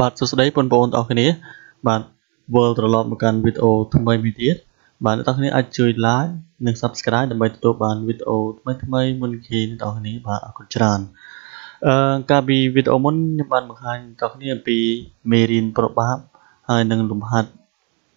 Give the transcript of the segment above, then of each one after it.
បាទសួស្តីបងប្អូនទាំងអស់គ្នា បាទវិលត្រឡប់មកកាន់វីដេអូថ្មីមួយទៀតបាទអ្នកទាំងអស់គ្នាអាចជួយ like និង subscribe ដើម្បីទទួលបានវីដេអូថ្មីថ្មីមុនគេអ្នកទាំងអស់គ្នាបាទអរគុណច្រើនអឺកាលពីវីដេអូមុនខ្ញុំបានបង្ហាញអ្នកទាំងអស់គ្នាអំពីមេរៀនប្របាប់ហើយនិងលំហាត់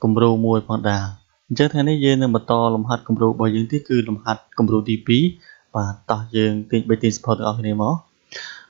គំរូមួយផងដែរអញ្ចឹងថ្ងៃនេះយើងនឹងបន្តលំហាត់គំរូរបស់យើងទៀតគឺលំហាត់គំរូទី2បាទតោះយើងទាញបីទាញ support ទាំងអស់គ្នាមក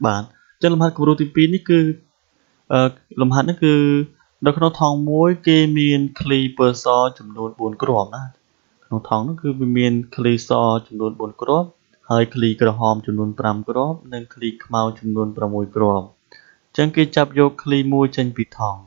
បាទអញ្ចឹងលំហាត់គំរូទី2នេះគឺ លំហាត់នេះគឺនៅក្នុងថងមួយគេមាន cli per so ចំនួន4គ្រាប់ណាក្នុងថងនោះគឺវាមាន cli so ចំនួន4គ្រាប់ហើយ cli ក្រហមចំនួន5គ្រាប់និង cli ខ្មៅចំនួន6គ្រាប់អញ្ចឹងគេចាប់យក cli មួយចេញពីថង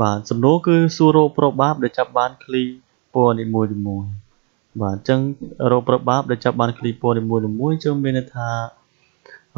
បាទសំណួរគឺសួររកប្របាបដែលចាប់បាន cli ពណ៌នីមួយៗបាទអញ្ចឹងរកប្របាបដែលចាប់បាន cli ពណ៌នីមួយៗអញ្ចឹងមានន័យថា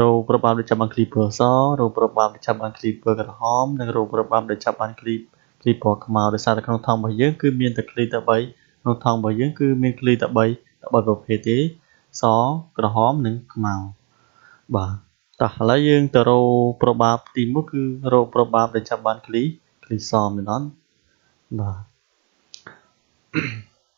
រោប្របាមដែលចាប់បាន clipper សរោប្របាមដែលចាប់បាន clipper ក្រហមនិងរោប្របាមដែលចាប់បាន clip clipper ខ្មៅដោយសារតែក្នុងថង់របស់យើងគឺមានតែ clip តែ3ក្នុងថង់របស់យើងគឺមាន clip តែ3តែ3ប្រភេទទេសក្រហមនិងខ្មៅបាទតោះឥឡូវយើងទៅរោប្របាមទី1គឺរោប្របាមដែលចាប់បាន clip clip សមែនអត់បាទ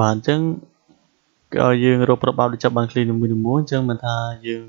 បាទអញ្ចឹង យើងរកប្របាប់ដែលចាប់បានឃ្លីនីមួយៗអញ្ចឹងមិនថាយើង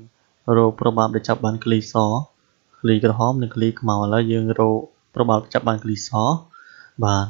រកប្របាប់ដែលចាប់បានឃ្លីសឃ្លីក្រហមនិងឃ្លីខ្មៅឥឡូវយើងរកប្របាប់ចាប់បានឃ្លីសបាទ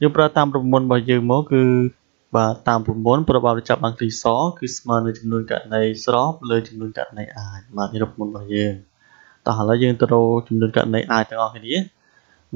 យើងប្រើតាមប្រព័ន្ធរបស់យើងមកគឺបាទតាមប្រព័ន្ធប្របាប់ដែលចាប់បានឃ្លីសគឺស្មើនឹងចំនួនករណីស្របលើចំនួនករណីអាចបាទនេះប្រព័ន្ធរបស់យើងតោះឥឡូវយើងទៅរកចំនួនករណីអាចទាំងអស់គ្នា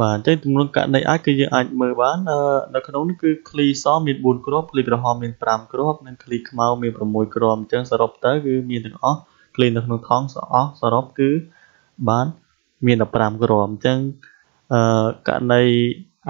បាទអញ្ចឹងចំនួនករណីអាចគឺយើងអាចមើលបាននៅក្នុងនេះគឺឃ្លីសមាន4គ្រាប់ឃ្លីក្រហមមាន5គ្រាប់និងឃ្លីខ្មៅមាន6គ្រាប់អញ្ចឹងសរុបទៅគឺមានទាំងអស់ឃ្លីនៅក្នុងថង់សអស់សរុបគឺបានមាន15គ្រាប់អញ្ចឹងអឺករណី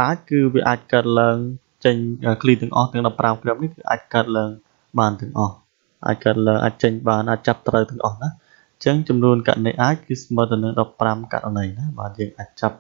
អាចគឺវាអាចកើតឡើងចេញឃ្លីទាំងអស់ទាំង15គ្រាប់នេះគឺអាចកើតឡើងបានទាំងអស់អាចកើតឡើងអាចចេញបានអាចចាប់ត្រូវទាំងអស់ណាអញ្ចឹងចំនួនករណីអាចគឺស្មើទៅនឹង15ករណីណាបាទយើងអាចចាប់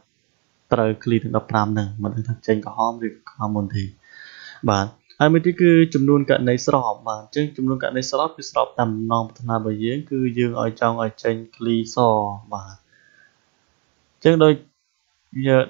ត្រូវឃ្លីទាំង15ហ្នឹងមិនដឹងថាចេញក្រហមឬខ្មៅមុនទេបាទហើយមួយទៀតគឺចំនួនករណីស្របបាទអញ្ចឹងចំនួនករណីស្របគឺស្របតាមដំណងប្រាថ្នារបស់យើងគឺយើងឲ្យចង់ឲ្យចេញឃ្លីសបាទអញ្ចឹងដោយ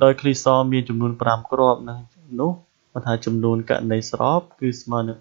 ដោយឃ្លីសមានចំនួន5គ្រាប់ហ្នឹងនោះបើថាចំនួនករណីស្របគឺស្មើនឹង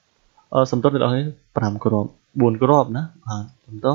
4អឺសំដៅដល់នេះ5គ្រាប់4គ្រាប់ណាបាទសំដៅ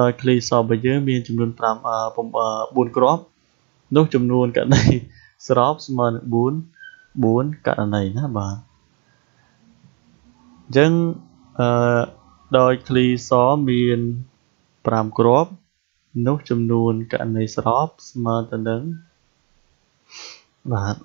ដោយឃ្លីសរបស់យើងមានចំនួន5 4គ្រាប់ នោះចំនួនករណីស្របស្មើនឹង4 4ករណីណាបាទអញ្ចឹងអឺដោយឃ្លីសមាន5គ្រាប់នោះចំនួនករណីស្របស្មើទៅនឹងបាទ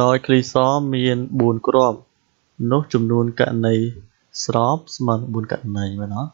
ដោយឃ្លីសមាន4គ្រាប់នោះចំនួនករណីស្របស្មើនឹង4ករណីមែនអត់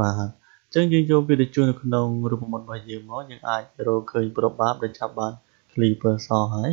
បាទ ចឹងយើងយកវាទៅជួននៅក្នុងរូបមន្តរបស់យើងមកយើងអាចរកឃើញប្របាបដែលចាប់បាន clipper សហើយ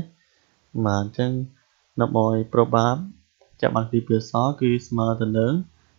បាទអញ្ចឹងដើម្បីប្របាបចាប់បាន clipper សគឺស្មើទៅនឹង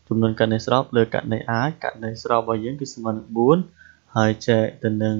ចំនួនករណីស្របលើករណីអាចករណីស្របរបស់យើងគឺស្មើនឹង4ហើយចែកទៅនឹង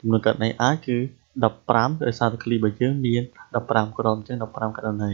ចំនួនករណីអាចគឺ15ដោយសារតែ clip របស់យើងមាន15ក្រុមអញ្ចឹង15ករណី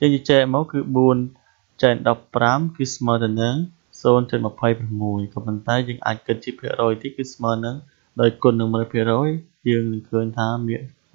អញ្ចឹងយើងចែកមកគឺ4ចែក15គឺស្មើទៅនឹង 0.26ក៏ប៉ុន្តែយើងអាចគិតជាភាគរយទីគឺស្មើនឹងដោយគុណនឹង100%យើងនឹងឃើញថា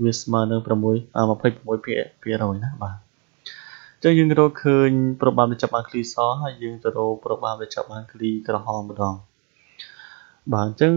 វាស្មើនឹង6 26%ណាបាទអញ្ចឹងយើងរកឃើញប្របាមដែលចាប់បានឃ្លីសហើយយើងទៅរកប្របាមដែលចាប់បានឃ្លីក្រហមម្ដងបាទអញ្ចឹង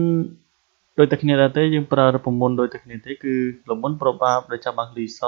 ដូចតែគ្នាដែរទេយើងប្រើរូបមន្តដូចតែគ្នាទេគឺលំមុនប្របាមដែលចាប់បានឃ្លីស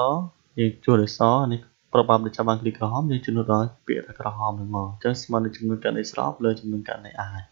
យើងជួលដោយសនេះ ប្របាប់ដែលចាប់បានគ្លីក្រហមយើងចំនួនដល់ពាក្យថាក្រហមនឹងមកអញ្ចឹងស្មើនឹងចំនួនករណីស្របលើចំនួនករណីអាច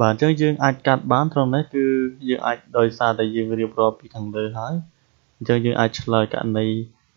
បាទអញ្ចឹងយើងអាចកាត់បានត្រង់នេះគឺយើងអាចដោយសារតែយើងរៀបរាប់ពីខាងលើហើយអញ្ចឹងយើងអាចឆ្លើយករណី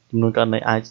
ចំនួនករណីអាច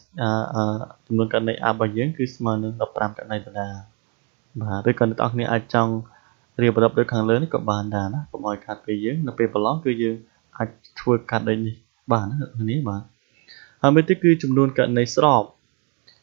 ចំនួនករណីអារបស់យើងគឺស្មើនឹង15ករណីដដែលបាទឬក៏អ្នកនរគ្នាអាចចង់រៀបរាប់ដូចខាងលើនេះក៏បានដែរណាកុំឲ្យខាត់ពេលយើងនៅពេលប្រឡងគឺយើងអាចធ្វើកាត់ដូចនេះបានណាអ្នកនាងបាទ ហើយមួយទៀតគឺចំនួនករណីស្រប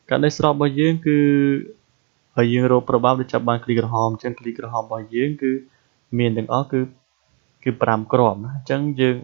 ករណីស្របរបស់យើងគឺហើយយើងរកប្របាប់ដែលចាប់បានគ្លីក្រហមអញ្ចឹងគ្លីក្រហមរបស់យើង គឺមានទាំងអស់គឺគឺ5គ្រាប់ណាអញ្ចឹងយើង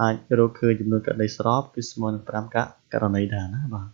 អាចរកឃើញចំនួនករណីស្របគឺស្មើនឹង5ករណីដែរណាបាទ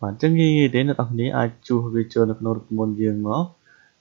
បាទអញ្ចឹងងាយៗទេអ្នកនរគ្នាអាចជួសវាចូលនៅក្នុងរូបមន្តយើងមក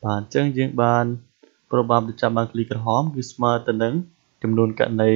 បាទអញ្ចឹងយើងបាន probability ចាប់បានឃ្លីក្រហមគឺស្មើទៅនឹងចំនួនករណី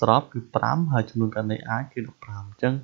ស្របគឺ5ហើយចំនួនករណីអាចគឺ15អញ្ចឹង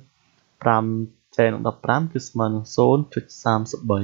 5ចែកនឹង15គឺស្មើនឹង0.33បា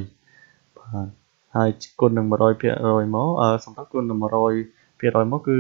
ទហើយគុណនឹង100%មកអឺសំដៅគុណនឹង100%មកគឺ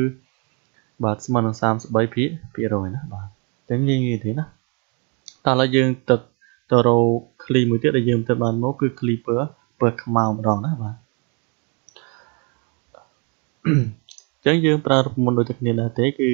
បាទស្មើនឹង33%ណាបាទអញ្ចឹងងាយងាយទេណាតោះឥឡូវយើងទៅទៅរកឃ្លីមួយទៀតដែលយើងទៅបានមកគឺឃ្លីពើពើខ្មៅម្ដងណាបាទអញ្ចឹងយើងប្រើរូបមន្តដូចតែគ្នាដែរទេគឺ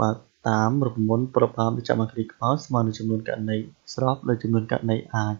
បាទ តាមរូបមន្តប្របាមដែលចាប់មកគ្រីខ្មៅស្មើនឹងចំនួនករណីស្របលើចំនួនករណីអាច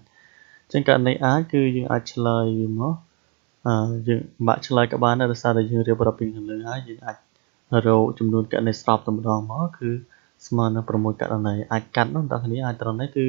អញ្ចឹងករណីអាចគឺយើងអាចឆ្លើយវាមកអឺយើងបាក់ឆ្លើយក៏បានដែរដោយសារតែយើងរៀបរាប់ពីខាងលើហើយយើងអាចរកចំនួនករណីស្របតែម្ដងមកគឺស្មើនឹង6ករណីអាចកាត់នោះបងប្អូនអាចត្រង់នេះគឺ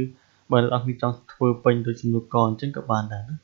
បើអ្នកនរគ្នាចង់ធ្វើពេញទៅចំនួនកអញ្ចឹងក៏បានដែរណា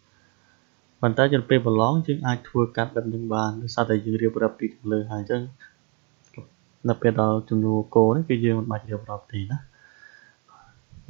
ប៉ុន្តែចំពេលប្រឡងយើងអាចធ្វើកាត់បែបនេះបានដោយសារតែយើងរៀបរាប់ពីខាងលើហើយអញ្ចឹង នៅពេលដល់ចំនួនកនេះគឺយើងមិនបាច់រៀបរាប់ទេណា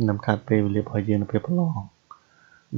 នំខាត់ពេលវេលារបស់យើងនៅពេលប្រឡង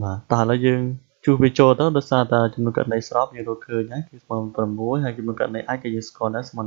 បាទតោះឥឡូវយើងជួសវាចូលទៅដោយសារតែចំនួនករណីស្របយើងរកឃើញហើយគឺស្មើ6ហើយចំនួនករណីអាចក៏យើងស្គាល់ដែរស្មើ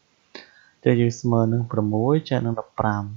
15តែយើងស្មើនឹង6ចែកនឹង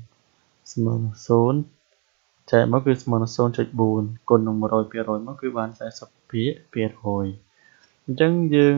15ស្មើនឹង0ចែកមកគឺស្មើនឹង0.4គុណនឹង100%មកគឺបាន40ភាគ100អញ្ចឹងយើង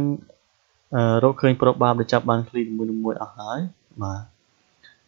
រកឃើញប្របបាបដែលចាប់បានឃ្លីនីមួយៗអស់ហើយបាទអ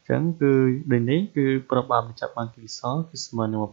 ញ្ចឹងគឺដូចនេះគឺប្របបាបដែលចាប់បានឃ្លីសគឺស្មើនឹង26%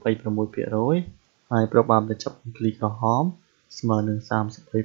ហើយប្របបាបដែលចាប់បានឃ្លីក្រហមស្មើនឹង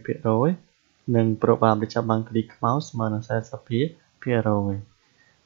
33%និងប្របបាបដែលចាប់បានឃ្លីខ្មៅស្មើនឹង40%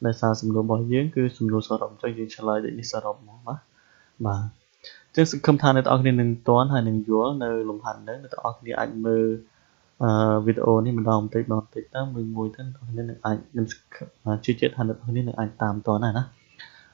ដោយសារសំណួររបស់យើងគឺសំណួរសរុបអញ្ចឹងយើងឆ្លើយដូចនេះសរុបមកណាបាទចឹងសង្ឃឹមថាអ្នកទាំងអស់គ្នានឹងទាន់ហើយនឹងយល់នៅលំហាត់នេះអ្នកទាំងអស់គ្នាអាចមើល អឺវីដេអូនេះម្ដងបន្តិចម្ដងបន្តិចទៅមួយមួយទៅអ្នកគ្នានឹងអាចនឹងជឿជាក់ថាអ្នកគ្នានឹងអាចតាមតណាណា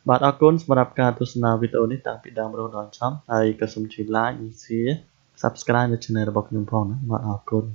បាទអរគុណសម្រាប់ការទស្សនាវីដេអូនេះតាំងពីដើមរហូតដល់ចប់ហើយក៏សូមជួយ like និង share subscribe នៅ channel របស់ខ្ញុំផងណាបាទអរគុណ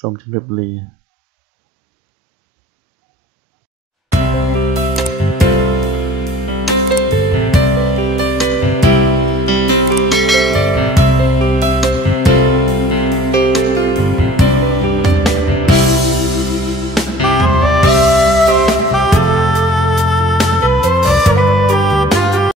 សូមជម្រាបលា